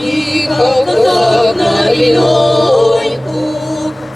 Їхав козак на війноньку,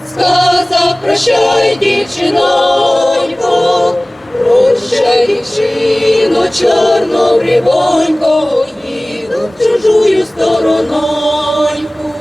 сказав прощай, дівчинонько, прощай, дівчино, чорнобривонько, їду в чужую сторононьку.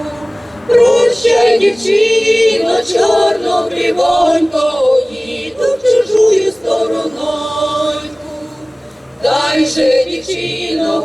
Прощай, дівчино, чорнобривонько, їду в чужую сторононьку. Дай же дівчино в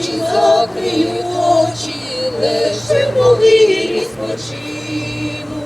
ночі закрию очі, лише в могилі спочину.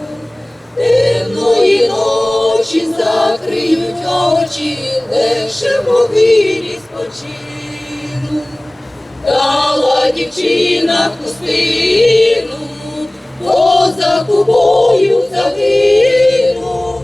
Темної ночі закриють очі, лише в могилі спочину. Дала дівчина пустину, поза кубою загинув.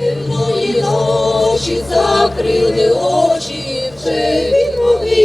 Темної ночі закрили очі, вже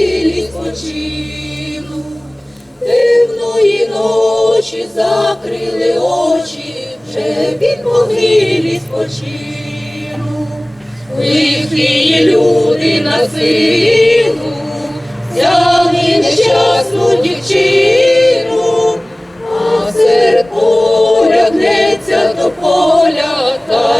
від спочину. Темної ночі закрили очі, вже під могилі спочину. Лихі люди на силу,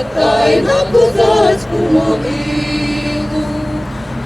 поля, та й на козацьку могилу.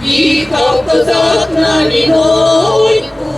Їхав козак на війноньку,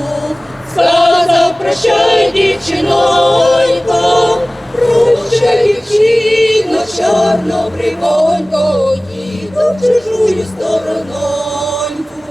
сказав прощай, дівчинонько, прощай, дівчино, чорнобривонько, їду в чужую сторононьку.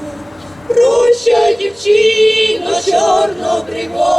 Прощай, дівчино, чорнобривонько,